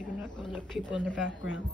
Okay, do not go in the people in the background.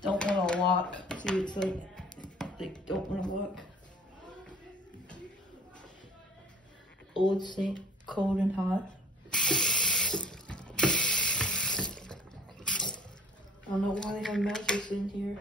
Don't want to lock. See, it's like, they don't want to look. Old Saint, cold and hot. I don't know why they have matches in here.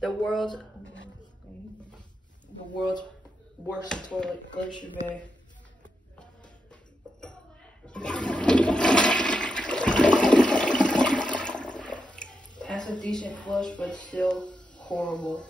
The world's the world's worst toilet, Glacier Bay. Has a decent flush, but still horrible.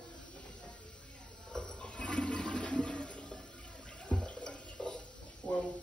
Whoa.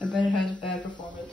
I bet it has bad performance.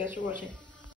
thanks for watching